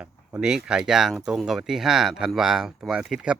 ครับวันนี้ขายยางตรงกับวันที่ห้าธันวาวันอาทิตย์ครับ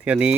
เที่ยวนี้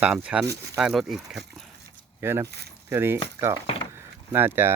สามชั้นใต้รถอีกครับ เยอะนะเที่ยวนี้ก็น่าจะ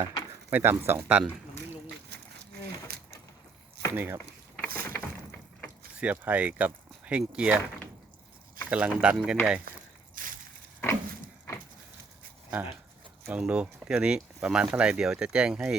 ไม่ต่ำสองตัน นี่ครับ เสียไผ่กับเฮ่งเกียร์กำลังดันกันใหญ่อ่ลองดูเที่ยวนี้ประมาณเท่าไหร่เดี๋ยวจะแจ้งให้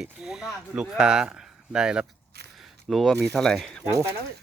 ลูกค้าได้รับ รู้ว่ามีเท่าไหร่โอ้ไปแล้วพี่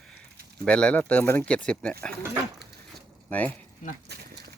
แบนอะไรแล้วเติมไปตั้งเจ็ดสิบเนี่ยดูนี่ไหน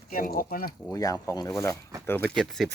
แก้มอกแล้วนะโอ้ยางพองเลยวะเราเติมไปเจ็ดสิบ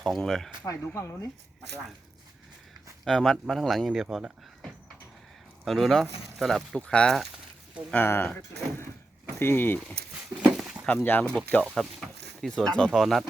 พองเลยไปดูฝั่งนู้นนี่มัดหลังเออมัดมัดข้างหลังอย่างเดียวพอละลองดูเนาะสำหรับลูกค้า อ่า ที่ทำยางระบบเจาะครับ ที่สวนสอทอนัด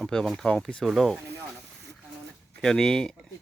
อำเภอบางทองพิษณุโลก ที่ยวนี้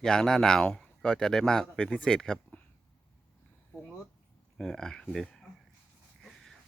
ยางหน้าหนาวก็จะได้มากเป็นพิเศษครับปรุงรสเอออะเดี๋ยว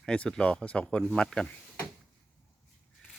ให้สุดหล่อเขาสองคนมัดกัน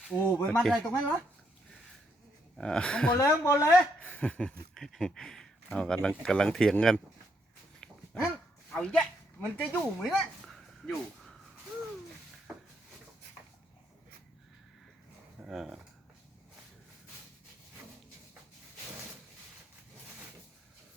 โอ้ไปมัดอะไรตรงนั้นเหรออ่าข้างบนเลยข้างบนเลยเอากำลังกำลังเถียงกันนั่นเอาอีกแยะมันจะอยู่ไหมนะอยู่ เออ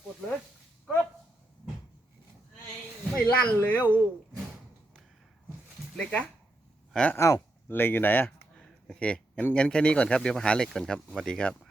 กดเลยกบไม่ลั่นเลยโอ้เล็กอะฮะเอ้าเหล็กอยู่ไหนอะโอเคงั้นงั้นแค่นี้ก่อนครับเดี๋ยวมาหาเหล็กก่อนครับสวัสดีครับ